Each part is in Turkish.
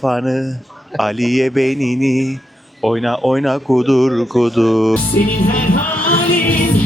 kafanı, Aliye beynini, oyna oyna kudur kudur. Senin her halin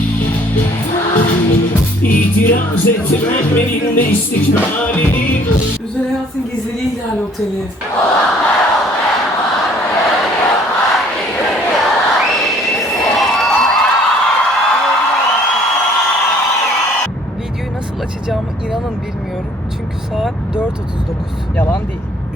İtiraz etmem benim de istiklalini Özel Hayatın Gizliliği İhlal Oteli.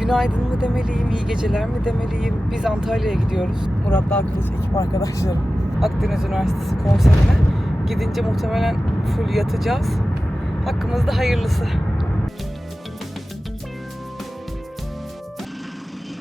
Günaydın mı demeliyim, iyi geceler mi demeliyim? Biz Antalya'ya gidiyoruz. Murat Dalkılıç ekip arkadaşlarım. Akdeniz Üniversitesi konserine. Gidince muhtemelen full yatacağız. Hakkımızda hayırlısı.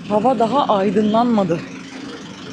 Hava daha aydınlanmadı.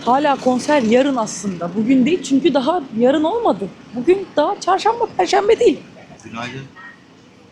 Hala konser yarın aslında. Bugün değil çünkü daha yarın olmadı. Bugün daha çarşamba, perşembe değil. Günaydın.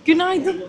Günaydın.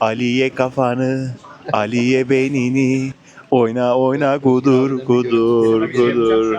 Aliye kafanı, Aliye beynini, oyna oyna kudur kudur kudur.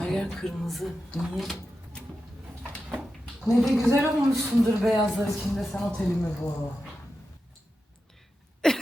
Her yer kırmızı. Niye? Ne de güzel olmuşsundur beyazlar içinde sen otelimi bu.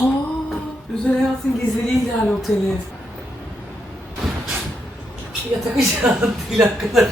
Aa, Özel Hayatın Gizliliği İhlal Oteli. Yatak aşağı değil arkadaş.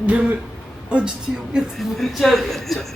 Gömül acıtıyor yatağımı içeride yatacağım.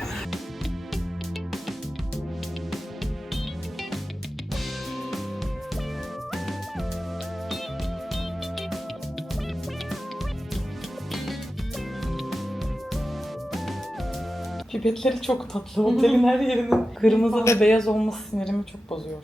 Pipetleri çok tatlı. Otelin her yerinin kırmızı ve beyaz olması sinirimi çok bozuyor.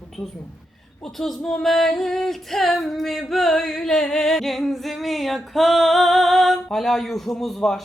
Bu tuz mu? Bu tuz mu Meltem mi böyle genzimi yakan? Hala yuhumuz var.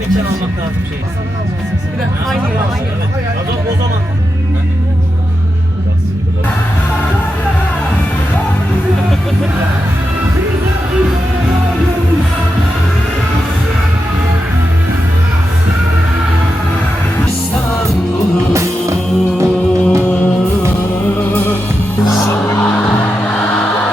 Can almak lazım şey Bir dakika aynı yere aynı yere. Adam o zaman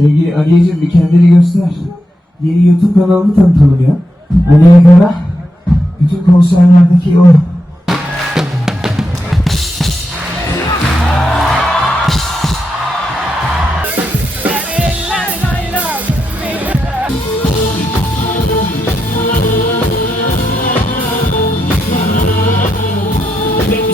Sevgili Aliyeciğim bir kendini göster. Yeni YouTube kanalını tanıtalım ya. Aliye Kara, bütün konserlerdeki o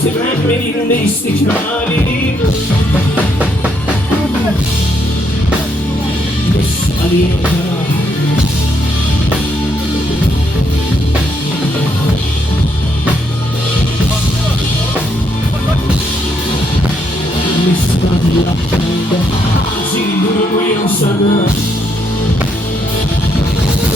İtiraz etmem benim de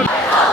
Amen.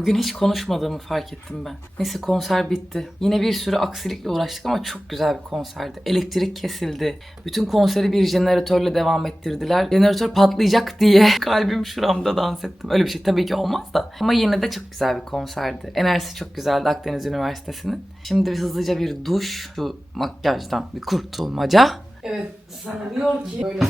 Bugün hiç konuşmadığımı fark ettim ben. Neyse konser bitti. Yine bir sürü aksilikle uğraştık ama çok güzel bir konserdi. Elektrik kesildi. Bütün konseri bir jeneratörle devam ettirdiler. Jeneratör patlayacak diye kalbim şuramda dans ettim. Öyle bir şey tabii ki olmaz da. Ama yine de çok güzel bir konserdi. Enerjisi çok güzeldi Akdeniz Üniversitesi'nin. Şimdi hızlıca bir duş, şu makyajdan bir kurtulmaca. Evet, sanılıyor ki böyle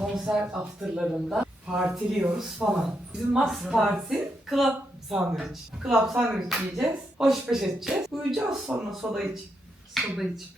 konser afterlarında partiliyoruz falan. Bizim Max Party club sandviç. Club sandviç yiyeceğiz, hoş beş edeceğiz. Uyuyacağız sonra soda içip. Soda içip.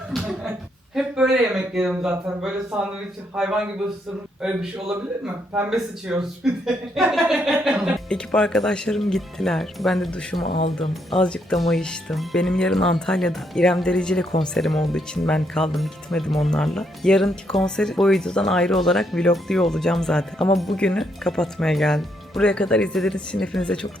Hep böyle yemek yiyorum zaten. Böyle sandviç hayvan gibi ısırmak. Öyle bir şey olabilir mi? Pembe sıçıyoruz bir de. Ekip arkadaşlarım gittiler. Ben de duşumu aldım. Azıcık da mayıştım. Benim yarın Antalya'da İrem Derici ile konserim olduğu için ben kaldım gitmedim onlarla. Yarınki konseri bu videodan ayrı olarak vlogluyor olacağım zaten. Ama bugünü kapatmaya geldim. Buraya kadar izlediğiniz için hepinize çok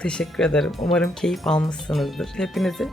teşekkür ederim. Umarım keyif almışsınızdır. Hepinizi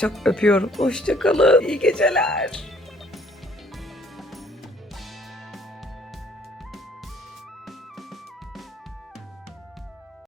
çok öpüyorum. Hoşçakalın. İyi geceler.